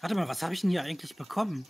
Warte mal, was habe ich denn hier eigentlich bekommen?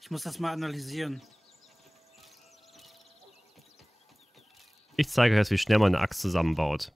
Ich muss das mal analysieren. Ich zeige euch jetzt, wie schnell man eine Axt zusammenbaut.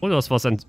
Oh, du hast was ent...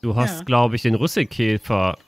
Du hast, Ja. glaube ich, den Rüsselkäfer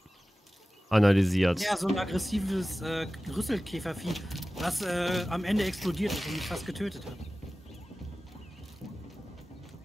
analysiert. Ja, so ein aggressives äh, Rüsselkäfervieh, was äh, am Ende explodiert ist und mich fast getötet hat.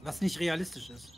Was nicht realistisch ist.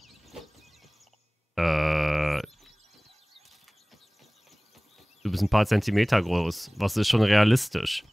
Äh... Du bist ein paar Zentimeter groß. Was ist schon realistisch?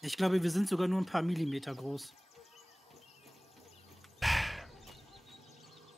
Ich glaube, wir sind sogar nur ein paar Millimeter groß.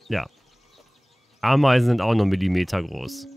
Ja. Ameisen sind auch nur Millimeter groß.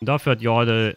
Und dafür hat Jorde,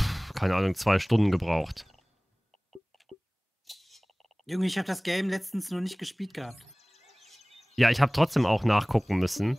pff, keine Ahnung, zwei Stunden gebraucht. Junge, ich habe das Game letztens noch nicht gespielt gehabt. Ja, ich habe trotzdem auch nachgucken müssen.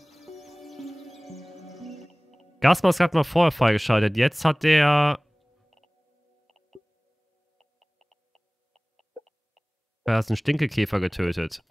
Gasmask hat mal vorher freigeschaltet. Jetzt hat der... Er hat einen Stinkekäfer getötet.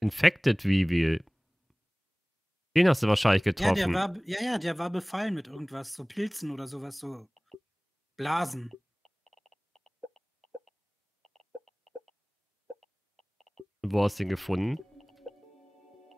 Infected Weevil. Den hast du wahrscheinlich Ja, getroffen. der war, ja, ja, der war befallen mit irgendwas, so Pilzen oder sowas, so Blasen. Wo hast du den gefunden?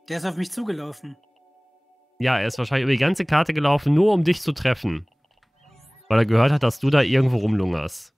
Der ist auf mich zugelaufen. Ja, er ist wahrscheinlich über die ganze Karte gelaufen, nur um dich zu treffen. Weil er gehört hat, dass du da irgendwo rumlungerst.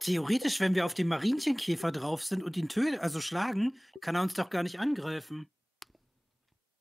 Theoretisch, wenn wir auf dem Marienchenkäfer drauf sind und ihn töten, also schlagen, kann er uns doch gar nicht angreifen.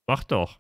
Mach doch.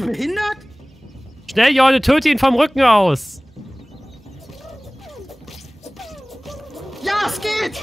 Bist du behindert? Schnell, Jorne, töte ihn vom Rücken aus. Ja, es geht!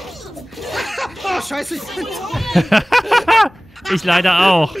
oh, scheiße, ich bin Ich leider auch.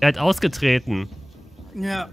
Er hat ausgetreten. Ja.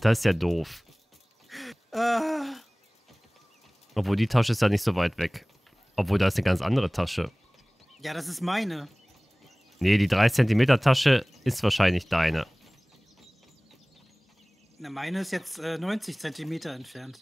Das ist ja doof. Ah, Obwohl die Tasche ist ja nicht so weit weg. Obwohl da ist eine ganz andere Tasche. ja, das ist meine. Nee, die 3 cm Tasche ist wahrscheinlich deine. Na, meine ist jetzt äh, 90 Zentimeter entfernt.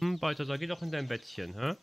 Hm, Balthasar, geh doch in dein Bettchen, hä?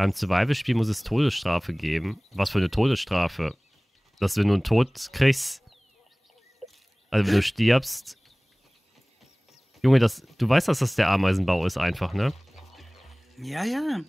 Beim Survival-Spiel muss es Todesstrafe geben. Was für eine Todesstrafe? Dass du, wenn du einen Tod kriegst, also wenn du stirbst. Junge, das, du weißt, dass das der Ameisenbau ist einfach, ne? Ja, ja.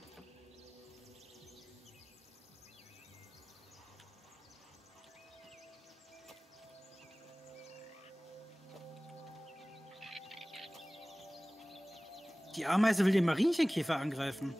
Die Ameise will den Marienchenkäfer angreifen.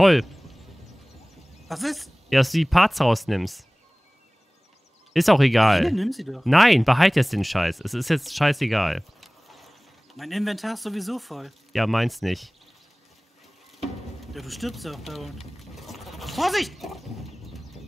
Toll. Was ist? Ja, dass du die Parts rausnimmst. Ist auch egal. nimm sie doch. Nein, behalt jetzt den Scheiß. Es ist jetzt scheißegal. Mein Inventar ist sowieso voll. Ja, meins nicht. Ja, du stirbst ja auch dauernd. Vorsicht!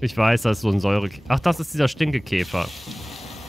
Ich weiß, das ist so ein Säure... Ach, das ist dieser Stinkekäfer.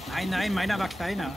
Nein, nein, meiner war kleiner.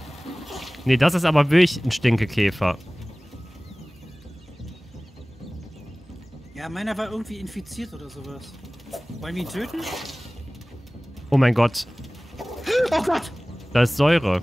Nee, das ist aber wirklich ein Stinkekäfer. Ja, meiner war irgendwie infiziert oder sowas. Wollen wir ihn töten? Oh mein Gott. Oh Gott! Da ist Säure.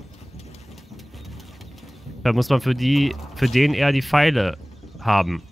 Da muss man für die, für den eher die Pfeile haben.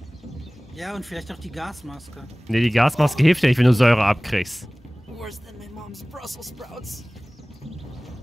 Ja, und vielleicht auch die Gasmaske. Ne, die Gasmaske hilft ja nicht, wenn du Säure abkriegst. Worse than my mom's Brussels sprouts.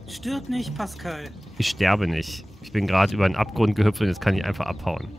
Stirb nicht, Pascal. Ich sterbe nicht. Ich bin gerade über einen Abgrund gehüpft und jetzt kann ich einfach abhauen.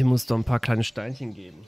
Hier muss doch ein paar kleine Steinchen geben.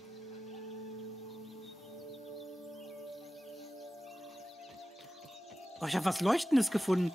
Oh, ich habe was Leuchtendes gefunden.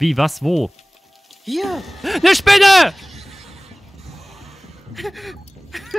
Wie, was, wo? Hier! Eine Spinne!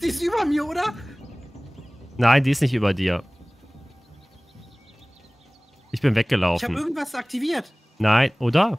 Sie ist über mir, oder? Nein, die ist nicht über dir. Ich bin Ich habe weggelaufen. irgendwas aktiviert. Nein, oder?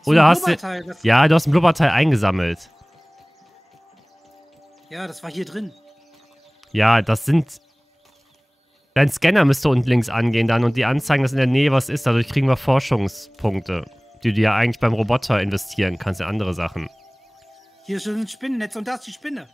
So Oder hast du... Ja, du hast ein Blubberteil eingesammelt. Ja, das war hier drin. Ja, das sind... Dein Scanner müsste unten links angehen dann und die anzeigen, dass in der Nähe was ist. Dadurch kriegen wir Forschungspunkte, die du ja eigentlich beim Roboter investieren kannst in andere Sachen. Hier ist ein Spinnennetz und da ist die Spinne.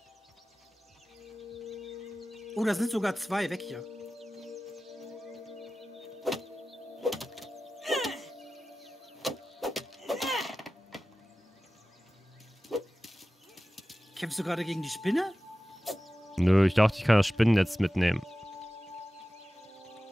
Oh, da sind sogar zwei. Weg hier. Kämpfst du gerade gegen die Spinne? Nö, ich dachte, ich kann das Spinnennetz mitnehmen.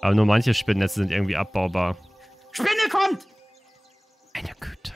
Aber nur manche Spinnennetze sind irgendwie abbaubar. Spinne kommt! Eine Güte.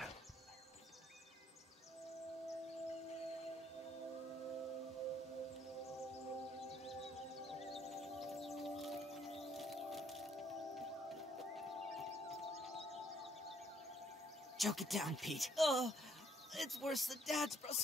Choke it down, Pete. Oh,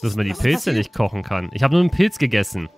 Dass man die Pilze nicht kochen kann. Ich habe nur einen Pilz gegessen.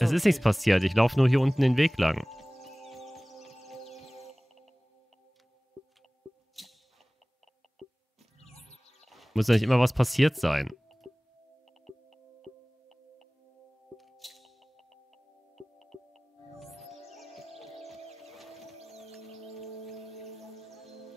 Es ist nichts passiert. Ich laufe nur hier unten den Weg lang. Muss ja nicht immer was passiert sein.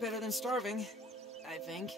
Better than starving, I think.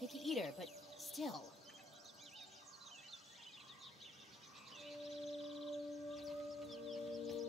Picky eater, but still.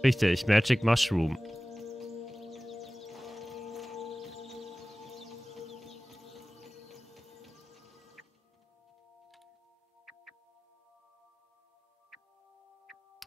Richtig, Magic Mushroom.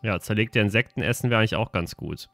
Ja, zerlegte Insekten essen wäre eigentlich auch ganz gut.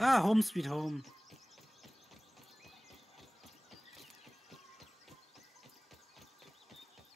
Ah, Home Sweet Home.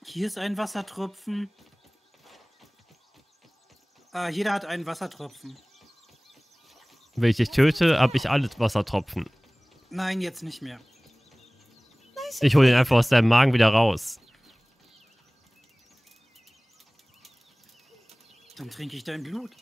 Hier ist ein Wassertropfen. Ah, jeder hat einen Wassertropfen. Wenn ich dich töte, habe ich alle Wassertropfen. Nein, jetzt nicht mehr. Ich hole ihn einfach aus deinem Magen wieder raus. Dann trinke ich dein Blut.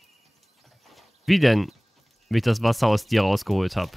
Wie denn? Wie ich das Wasser aus dir rausgeholt habe.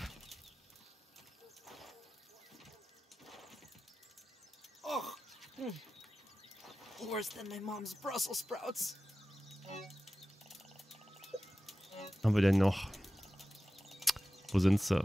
Worse than my mom's Brussels sprouts. Haben wir denn noch? Wo sind sie?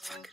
Fuck.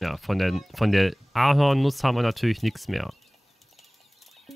Ja, von der, von der Ahornnuss haben wir natürlich nichts mehr.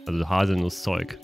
Also Haselnusszeug.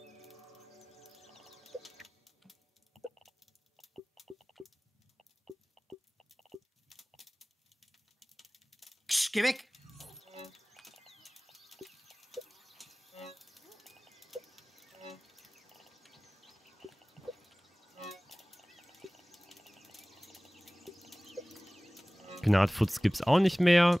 Gnadfutz gibt's auch nicht mehr.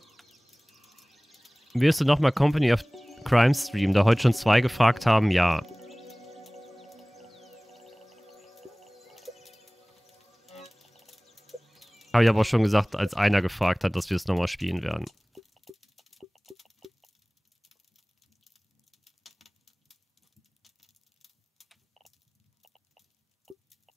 Wirst du nochmal Company of Crime Stream, da heute schon zwei gefragt haben? Ja. Habe ich aber auch schon gesagt, als einer gefragt hat, dass wir es nochmal spielen werden.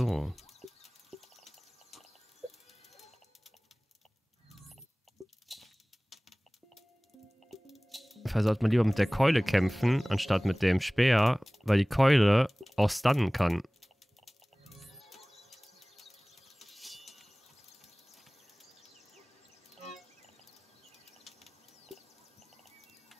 so. Vielleicht sollte man lieber mit der Keule kämpfen, anstatt mit dem Speer, weil die Keule auch stunnen kann.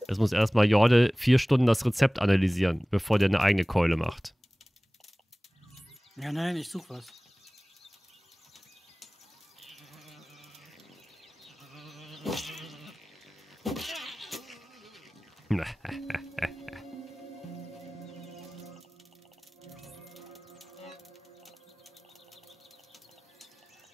Es muss erstmal Jorde vier Stunden das Rezept analysieren, bevor der eine eigene Keule macht. Ja, nein, ich suche was.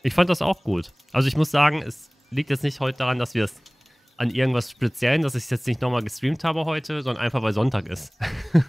Ich fand das auch gut. Also ich muss sagen, es liegt jetzt nicht heute daran, dass wir es an irgendwas Speziellen, dass ich es jetzt nicht nochmal gestreamt habe heute, sondern einfach weil Sonntag ist.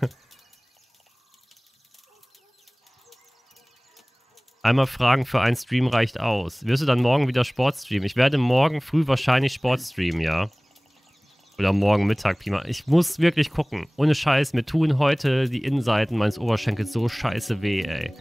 Einmal fragen für einen Stream reicht aus. Wirst du dann morgen wieder Sport streamen? Ich werde morgen früh wahrscheinlich Sport streamen, ja. Oder morgen Mittag, Pima. Ich muss wirklich gucken. Ohne Scheiß, mir tun heute die Innenseiten meines Oberschenkels so scheiße weh, ey.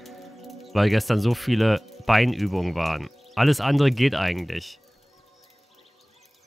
Weil gestern so viele Beinübungen waren. Alles andere geht eigentlich.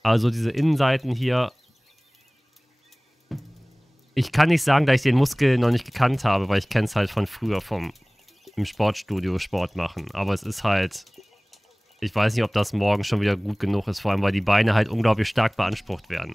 Also diese Innenseiten hier. Ich kann nicht sagen, dass ich den Muskel noch nicht gekannt habe, weil ich kenne es halt von früher vom im Sportstudio Sport machen. Aber es ist halt... Ich weiß nicht, ob das morgen schon wieder gut genug ist, vor allem weil die Beine halt unglaublich stark beansprucht werden.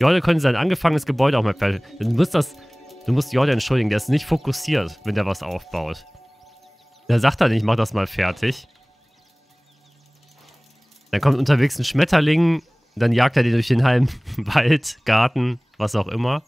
Jorde könnte sein angefangenes Gebäude auch mal fertig. Du musst das. Du musst Jorde entschuldigen, der ist nicht fokussiert, wenn der was aufbaut. Der sagt dann, ich mach das mal fertig. Dann kommt unterwegs ein Schmetterling, dann jagt er den durch den halben Wald, Garten, was auch immer.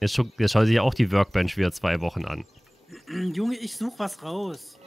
Jetzt, schaut, sich auch die Workbench wieder zwei Wochen an. Junge, ich suche was raus.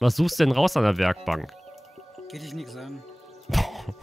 Was suchst du denn raus an der Werkbank? Geht dich nichts an.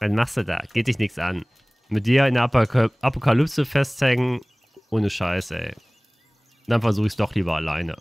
Was machst du da? Geht dich nichts an. Mit dir in der Apok Apokalypse festhängen, ohne Scheiße, ey. Dann versuche ich es doch lieber alleine.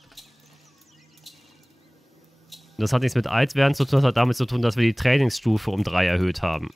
Das hat nichts mit Altwerden zu tun, das hat damit zu tun, dass wir die Trainingsstufe um drei erhöht haben.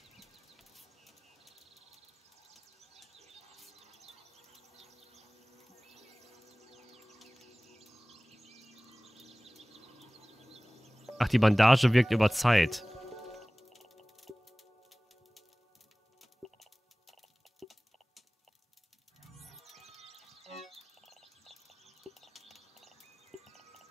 Ach, die Bandage wirkt über Zeit.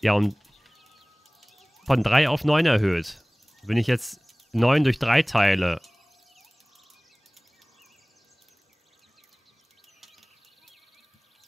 Ja, und von 3 auf 9 erhöht. Wenn ich jetzt 9 durch 3 teile.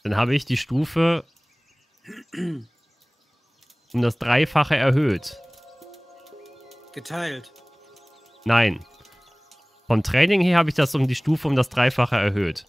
Dann habe ich die Stufe um das Dreifache erhöht. Geteilt. Nein. Vom Training her habe ich das um die Stufe um das Dreifache erhöht.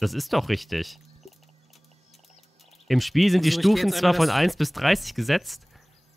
Das ist doch richtig. Im Spiel sind die Versuch ich Stufen zwar von das- 1 bis 30 gesetzt,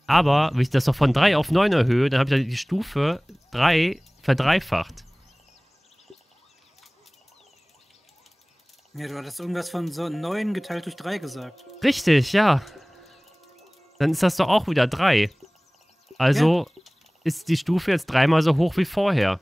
aber wenn ich das doch von 3 auf 9 erhöhe, dann habe ich die Stufe 3 verdreifacht. Ja, du hattest irgendwas von so 9 geteilt durch 3 gesagt. Richtig, ja. Dann ist das doch auch wieder 3. Also ist die Stufe jetzt dreimal so hoch wie vorher.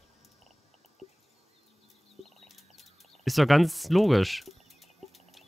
Ist doch ganz logisch.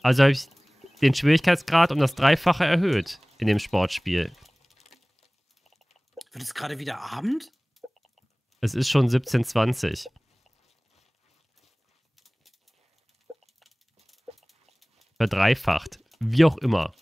Also habe ich den Schwierigkeitsgrad um das Dreifache erhöht in dem Sportspiel. Wird es gerade wieder Abend? Es ist schon 17.20. Verdreifacht. Wie auch immer.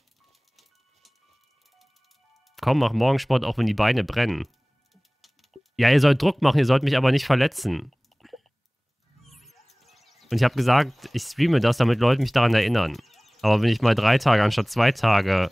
Komm, mach Morgensport, auch wenn die Beine brennen. Ja, ihr sollt Druck machen, ihr sollt mich aber nicht verletzen. Und ich habe gesagt, ich streame das, damit Leute mich daran erinnern. Aber wenn ich mal drei Tage anstatt zwei Tage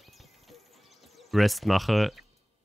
Rest mache,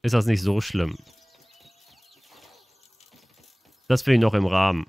ist das nicht so schlimm. Das finde ich noch im Rahmen.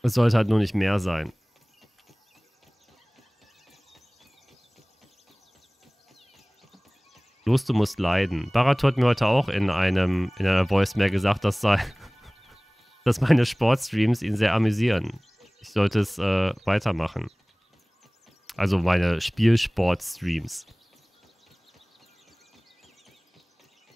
Es sollte halt nur nicht mehr sein. Bloß du musst leiden. Barato hat mir heute auch in einem in einer Voicemail gesagt, dass, sei, dass meine Sportstreams ihn sehr amüsieren. Ich sollte es äh, weitermachen. Also meine Spielsport-Streams.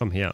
Komm her.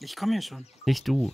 Ich komme hier schon. Nicht du.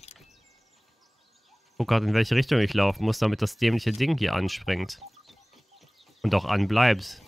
Guck gerade, in welche Richtung ich laufen muss, damit das dämliche Ding hier anspringt. Und auch anbleibt.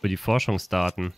Für die Forschungsdaten.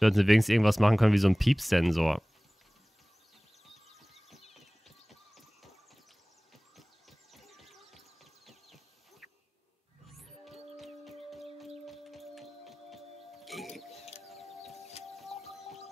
Sollten sie wenigstens irgendwas machen können wie so ein Piepsensor.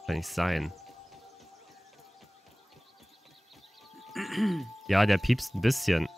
Kann nicht sein. Ja, der piepst ein bisschen.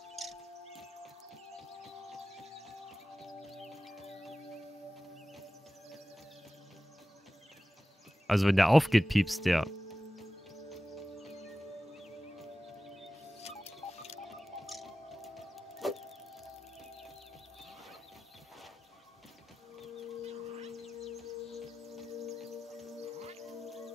Also wenn der aufgeht, piepst der.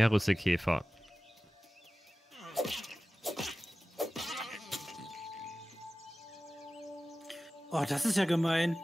Komm her, Rüsselkäfer. Oh, das ist ja gemein.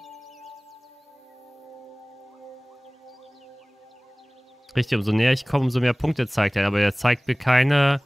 Richtig, umso näher ich komme, umso mehr Punkte zeigt er. Aber er zeigt mir keine,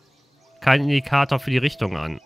keinen Indikator für die Richtung an.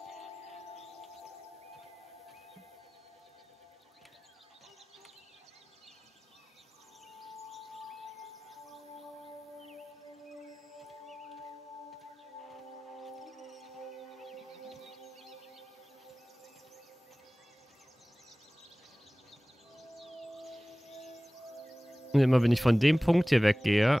Und immer wenn ich von dem Punkt hier weggehe,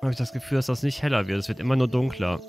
habe ich das Gefühl, dass das nicht heller wird. Es wird immer nur dunkler.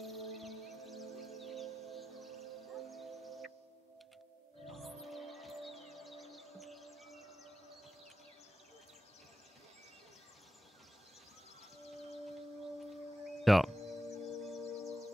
Ja.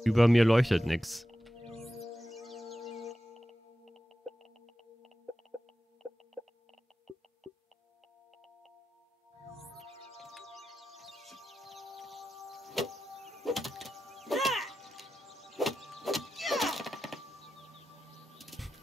Über mir leuchtet nichts.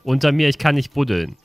Unter mir, ich kann nicht buddeln.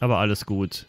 Aber alles gut.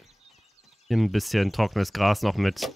Nimm ein bisschen trockenes Gras noch mit.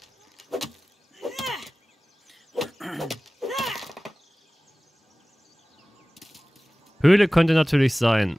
Höhle könnte natürlich sein.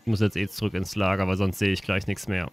Ich muss jetzt eh zurück ins Lager, weil sonst sehe ich gleich nichts mehr.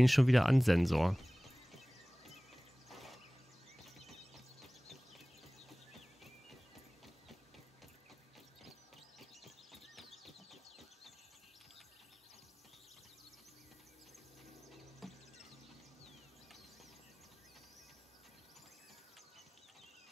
Ging schon wieder an Sensor.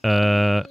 Äh,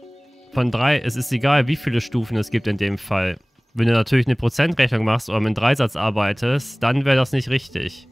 von drei, es ist egal, wie viele Stufen es gibt in dem Fall. Wenn du natürlich eine Prozentrechnung machst oder mit einem Dreisatz arbeitest, dann wäre das nicht richtig.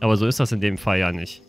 Aber so ist das in dem Fall ja nicht.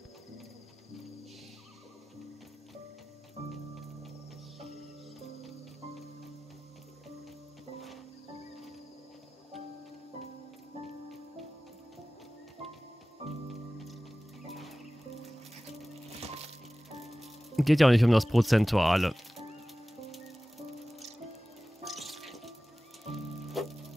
Geht ja auch nicht um das Prozentuale.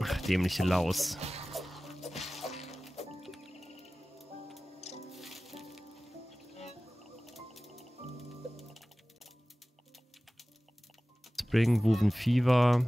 Ach, dämliche Laus. Woven Fever.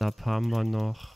Da haben wir noch.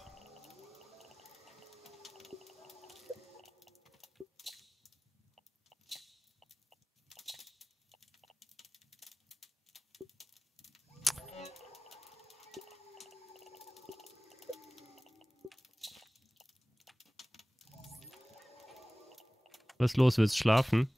Was ist los? Willst du schlafen?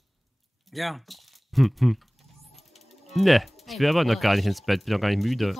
Ja. Ne, ich will aber noch gar nicht ins Bett, bin noch gar nicht müde.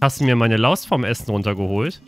Hast du mir meine Laus vom Essen runtergeholt?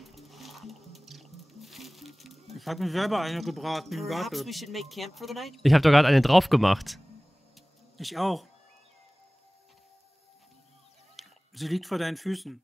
Ich habe mir selber eine gebraten. Ich habe doch gerade eine drauf gemacht. Ich auch. Sie liegt vor deinen Füßen.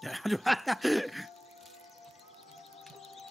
Ja, du.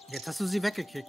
Jetzt hast du sie weggekickt.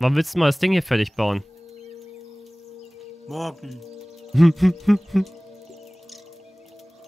Wann willst du mal das Ding hier fertig bauen? Morgen.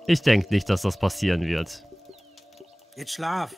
Ich denke nicht, dass das passieren wird. Jetzt schlaf.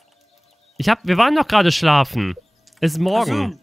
Ich hab, wir waren doch gerade schlafen. Es ist morgen. So.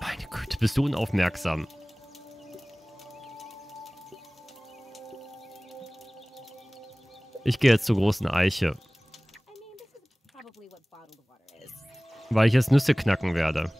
Meine Güte, bist du unaufmerksam. Ich gehe jetzt zur großen Eiche, weil ich jetzt Nüsse knacken werde.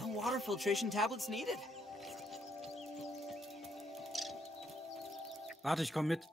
No water filtration tablets needed. Warte, ich komm mit.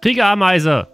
Kriegerameise!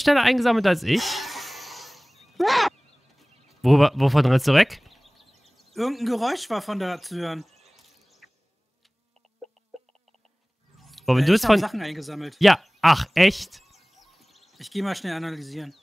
Schneller eingesammelt als ich? Wo, wovon rennst du weg? Irgendein Geräusch war von da zu hören. Wenn Äh, du es hab von... Sachen eingesammelt. Ja, ach, echt? Ich gehe mal schnell analysieren.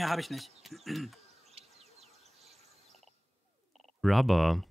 Mehr habe ich nicht. Rubber.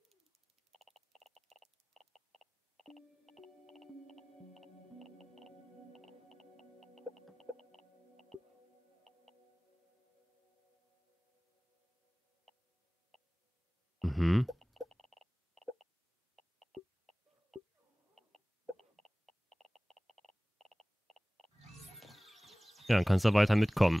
Dann kannst du weiter mitkommen.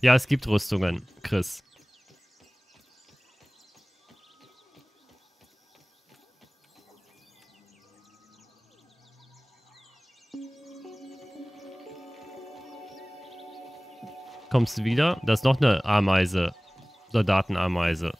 Ja, es gibt Rüstungen, Chris. Kommst du wieder? Da ist noch eine Ameise. Soldatenameise.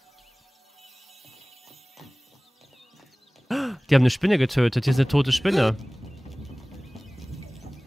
Die haben eine Spinne getötet. Hier ist eine tote Spinne.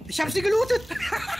Ich habe sie gelootet!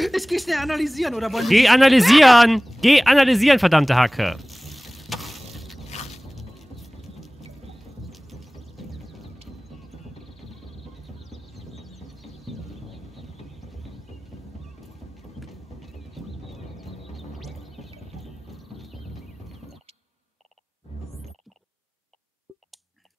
Ich geh schnell analysieren, oder wollen Geh analysieren! Geh analysieren, verdammte Hacke!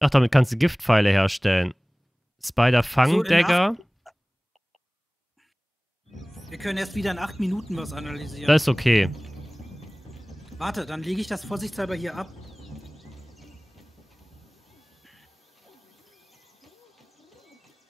Ach, damit kannst du Giftpfeile herstellen. Spider Fang Dagger. So wir können erst wieder in acht Minuten was analysieren. Das ist okay. Warte, dann lege ich das vorsichtshalber hier ab.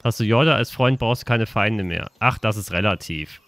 Hast du Yoda als Freund, brauchst du keine Feinde mehr. Ach, das ist relativ.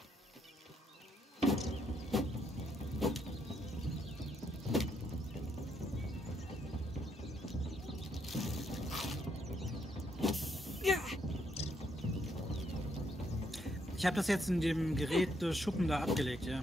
Ich habe das jetzt in dem Gerät äh, Schuppen da abgelegt, ja.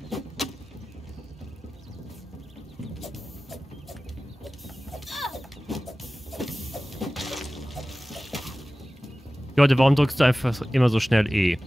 Yoda, warum drückst du einfach immer so schnell E?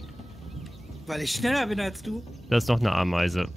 Weil ich schneller bin als du. Das ist noch eine Ameise.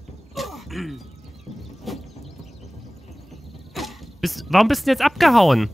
Bist, warum bist du jetzt abgehauen?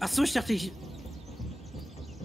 Ach so, ich dachte, ich.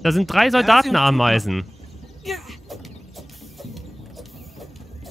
Da sind drei Soldatenameisen. Yeah.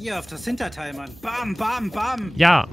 Hier auf das Hinterteil, Mann. Bam, bam, bam. Ja,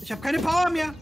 Ich habe keine Power mehr.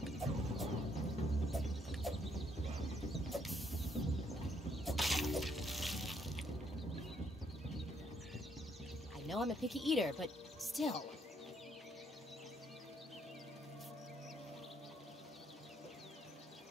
I know I'm a picky eater, but still.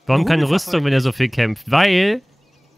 warum keine Rüstung, wenn er so viel kämpft? Weil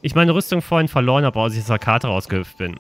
ich meine Rüstung vorhin verloren habe, als ich aus der Karte rausgehüpft bin.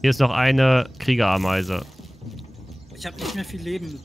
Hier ist noch eine Kriegerameise. Ich habe nicht mehr viel Leben.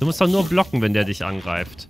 Du musst doch nur blocken, wenn der dich angreift.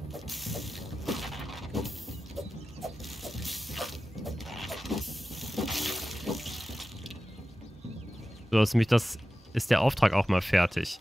So, ist mich das ist der Auftrag auch mal fertig.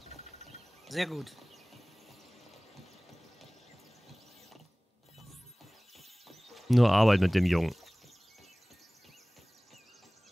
Sehr gut. Nur Arbeit mit dem Jungen.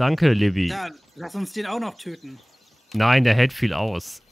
Danke, Libby. Ja, lass uns den auch noch töten. Nein, der hält viel aus.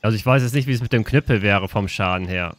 Also ich weiß jetzt nicht, wie es mit dem Knüppel wäre vom Schaden her.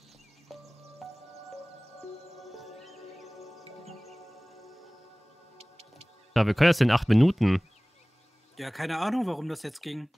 Ja, wir können jetzt in acht Minuten. Ja, keine Ahnung, warum das jetzt ging.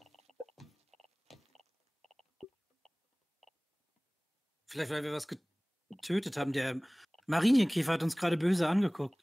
Vielleicht, weil wir was getötet haben. Der Marienkäfer hat uns gerade böse angeguckt.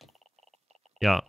Ja.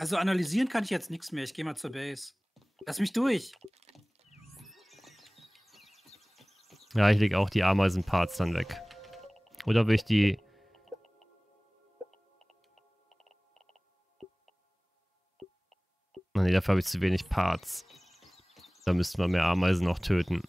Also analysieren kann ich jetzt nichts mehr. Ich gehe mal zur Base. Lass mich durch. Ja, ich lege auch die Ameisenparts dann weg. Oder will ich die... Nee, dafür habe ich zu wenig Parts. Da müssten wir mehr Ameisen noch töten.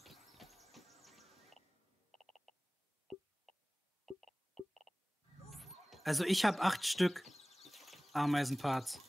Also ich habe acht Stück Ameisenparts.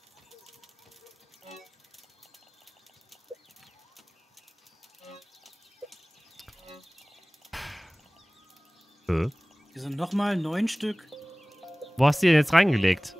Äh? Hier sind nochmal neun Stück. Wo hast du die denn jetzt reingelegt?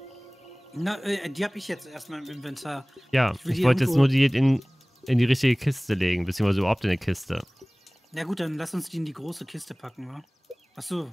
Na, äh, die habe ich jetzt erstmal im Inventar. Ja, Ich ich wollte jetzt nur die in, in die richtige Kiste legen, beziehungsweise überhaupt in eine Kiste. Na gut, dann lass uns die in die große Kiste packen, wa? Ach so.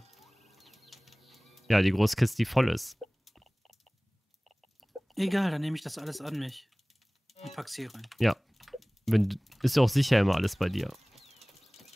Ja, die große Kiste, die voll ist. Egal, dann nehme ich das alles an mich. Und pack's hier rein. Ja. Wenn, ist ja auch sicher immer alles bei dir.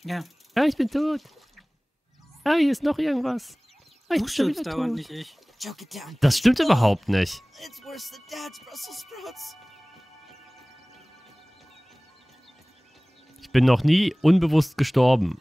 Ja, Ja, ich bin tot. Ah, hier ist noch irgendwas. Ah, ich du bin dauernd, tot. nicht ich. Das stimmt überhaupt nicht. Ich bin noch nie unbewusst gestorben.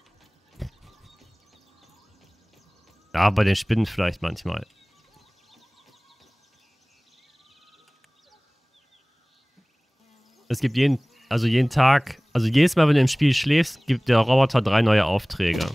Ja, bei den Spinnen vielleicht manchmal. Es gibt jeden, also jeden Tag, also jedes Mal, wenn du im Spiel schläfst, gibt der Roboter drei neue Aufträge.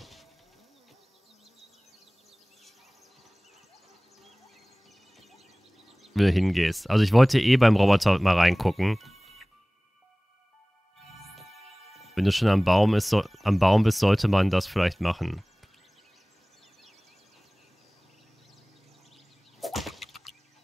Hingehst. Also ich wollte eh beim Roboter mal reingucken. Wenn du schon am Baum, ist, so, am Baum bist, sollte man das vielleicht machen.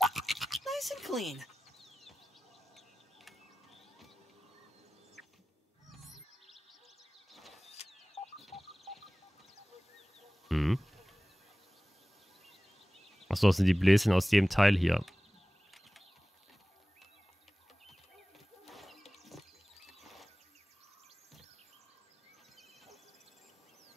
Nice and clean. Hm. Achso, das sind die Bläschen aus dem Teil hier.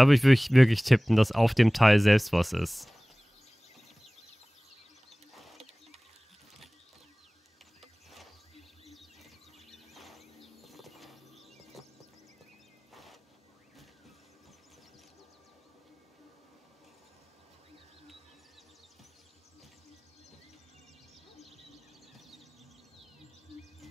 Da würde ich wirklich, tippen, dass auf dem Teil selbst was ist.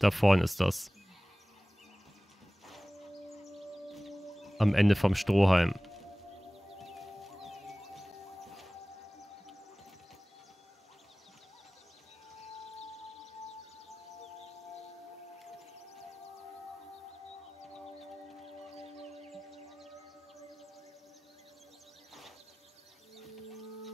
Da vorne ist das. Am Ende vom Strohhalm.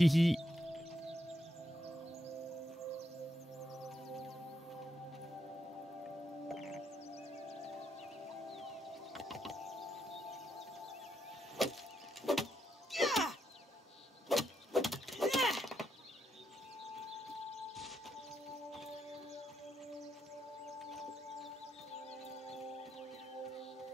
Hihi.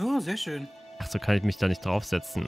Oh, sehr schön. Ach, so kann ich mich da nicht draufsetzen.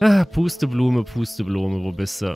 Ah, Pusteblume, Pusteblume, wo bist du?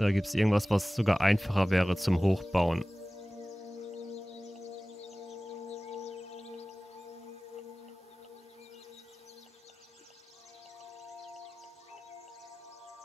Da gibt es irgendwas, was sogar einfacher wäre zum Hochbauen.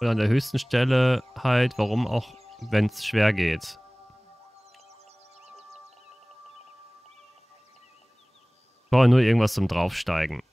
Oder an der höchsten Stelle halt, warum auch, wenn es schwer geht. Ich brauche nur irgendwas zum Draufsteigen.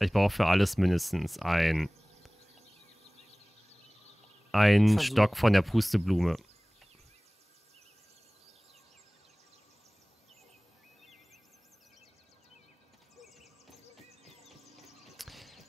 Ich brauche für alles mindestens ein... Ein Versuch. Stock von der Pusteblume.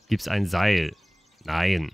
Gibt es ein Seil? Nein.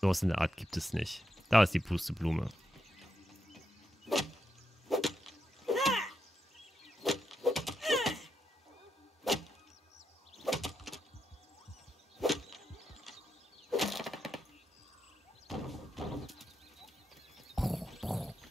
Sowas in der Art gibt es nicht. Da ist die Pusteblume.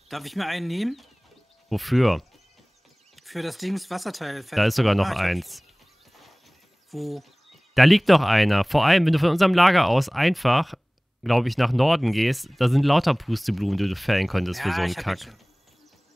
Darf ich mir einen nehmen? Wofür? Für das Dings Wasserteil. Da ist sogar noch Ah, eins. Wo? Da liegt noch einer. Vor allem, wenn du von unserem Lager aus einfach, glaube ich, nach Norden gehst, da sind lauter Pusteblumen, die du fällen könntest für so einen Kack.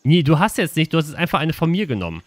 Nee, du hast jetzt nicht, du hast jetzt einfach eine von mir genommen.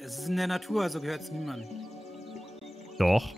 Es ist in der Natur, also gehört es niemandem. Doch.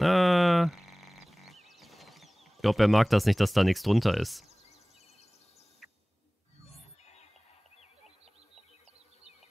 Äh. Ich glaube, er mag das nicht, dass da nichts drunter ist.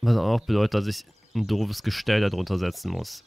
Was auch bedeutet, dass ich ein doofes Gestell darunter setzen muss.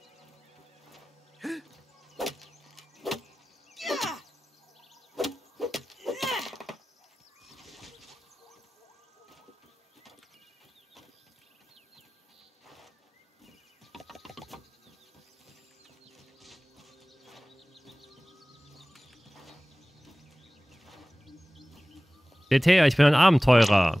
Geht her, ich bin ein Abenteurer.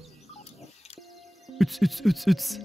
Ütz, ütz, ütz, ütz.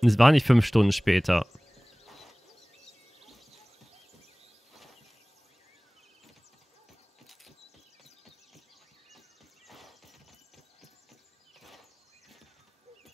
Und es war nicht fünf Stunden später.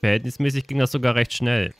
Verhältnismäßig ging das sogar recht schnell.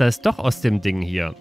Da ist doch aus dem Ding hier.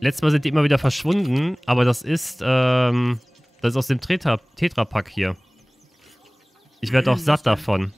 Letztes Mal sind die immer wieder verschwunden, aber das ist, ähm, das ist aus dem Tetra Tetrapack hier. Ich werde auch Hm, satt davon.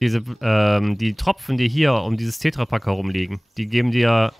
Diese, ähm, die Tropfen, die hier um dieses Tetrapack herumliegen, die geben dir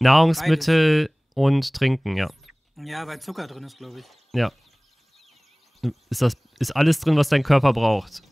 Nahrungsmittel und Trinken, ja. Ja, weil Zucker drin ist, glaube ich. Ja. Ist das, ist alles drin, was dein Körper braucht.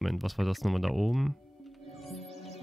Moment, was war das nochmal da oben?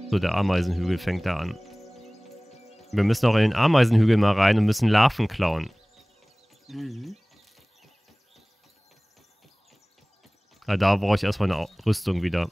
So, der Ameisenhügel fängt da an. Wir müssen auch in den Ameisenhügel mal rein und müssen Larven klauen. Mhm. Ah, da brauche ich erstmal eine Rüstung wieder.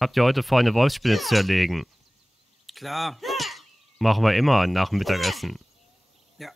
Habt ihr heute vor, eine Wolfsspinne zu erlegen? Klar. Machen wir immer nach dem Mittagessen. Ja.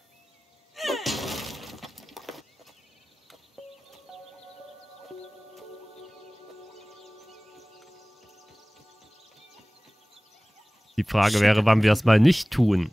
Die Frage wäre, wann wir das mal nicht tun.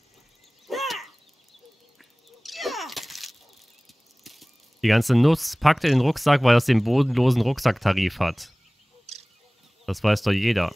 Die ganze Nuss packt in den Rucksack, weil das den bodenlosen Rucksacktarif hat. Das weiß doch jeder.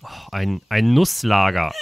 Oh, ein, ein Nusslager.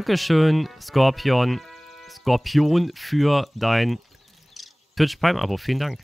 Dankeschön, Scorpion. Skorpion für dein Twitch Prime Abo. Vielen Dank.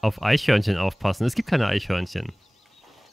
Auf Eichhörnchen aufpassen. Es gibt keine Eichhörnchen.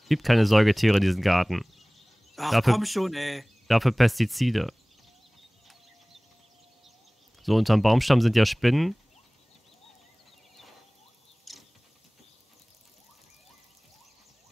Es gibt keine Säugetiere in diesem Garten. Ach, Dafür- komm schon, ey. Dafür Pestizide. So, unterm Baumstamm sind ja Spinnen.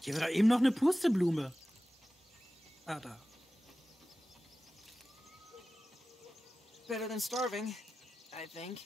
Hier war doch eben noch eine Pusteblume. Ah, da. Better than starving, I think.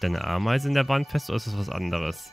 Liegt Deine Ameise in der Wand fest oder ist das was anderes?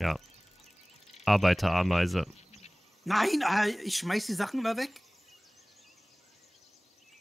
Ja. Arbeiterameise. Nein, ah, ich schmeiß die Sachen immer weg.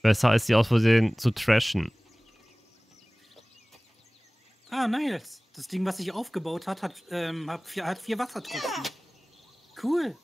Besser als die aus Versehen zu trashen. Ah, nice. Das Ding, was sich aufgebaut hat, hat, ähm, hat, vier, hat vier Wassertropfen. Cool.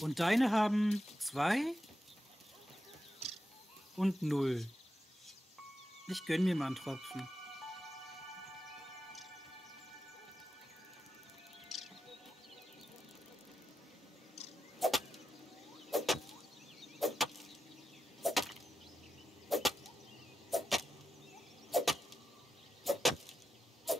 Und deine haben zwei und null. Ich gönn mir mal einen Tropfen.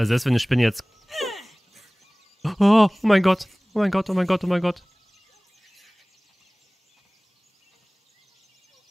Also selbst wenn eine Spinne jetzt... Oh, oh mein Gott. Oh mein Gott, oh mein Gott, oh mein Gott.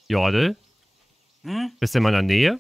Jordel, Hm? bist du in meiner Nähe?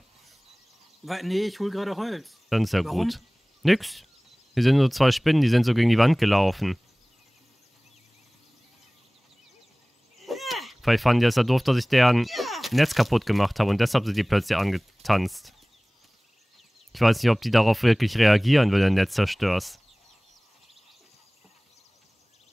Wa- Nee, ich hol gerade Holz. Dann ist ja Warum? gut. Nix. Hier sind nur zwei Spinnen, die sind so gegen die Wand gelaufen. Vielleicht fanden die es ja doof, dass ich deren Netz kaputt gemacht habe und deshalb sind die plötzlich angetanzt. Ich weiß nicht, ob die darauf wirklich reagieren, wenn du ein Netz zerstörst.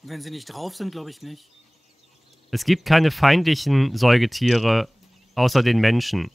Wenn sie nicht drauf sind, glaube ich nicht. Es gibt keine feindlichen Säugetiere außer den Menschen.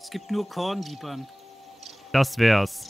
Es gibt nur Korndiebern. Das wär's.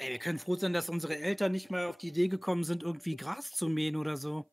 Ey, wir können froh sein, dass unsere Eltern nicht mal auf die Idee gekommen sind, irgendwie Gras zu mähen oder so.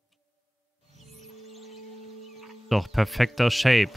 Doch, perfekter Shape.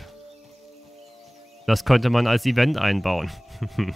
Das könnte man als Event einbauen.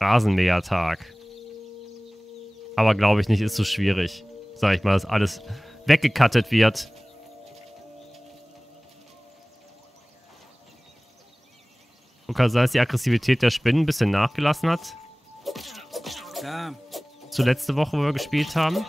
Rasenmähertag. Aber glaube ich nicht, ist so schwierig. Sag ich mal, dass alles weggekattet wird. Und kann sein, dass die Aggressivität der Spinnen ein bisschen nachgelassen hat. Ja, Zu letzte Woche, wo wir gespielt haben.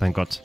Mein Gott.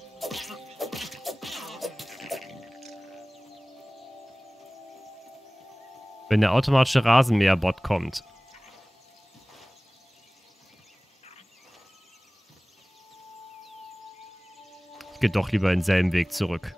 Wenn der automatische Rasenmäherbot kommt. Gehe doch lieber denselben Weg zurück.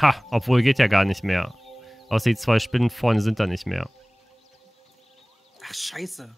Ha, obwohl geht ja gar nicht mehr. Außer die zwei Spinnen vorne sind da nicht mehr. ach scheiße.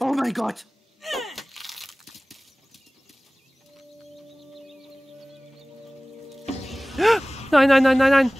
Oh mein Gott! Nein, nein, nein, nein, nein.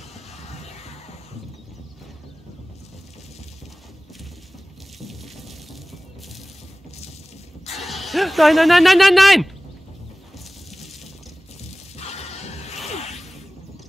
Nein, nein, nein, nein, nein, nein!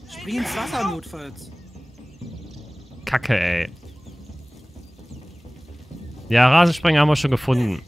Spring ins Wasser notfalls. Kacke, ey. Ja, Rasensprenger haben wir schon gefunden.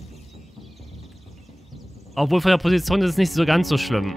Obwohl von der Position ist es nicht so ganz so schlimm.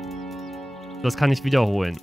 Das kann ich wiederholen.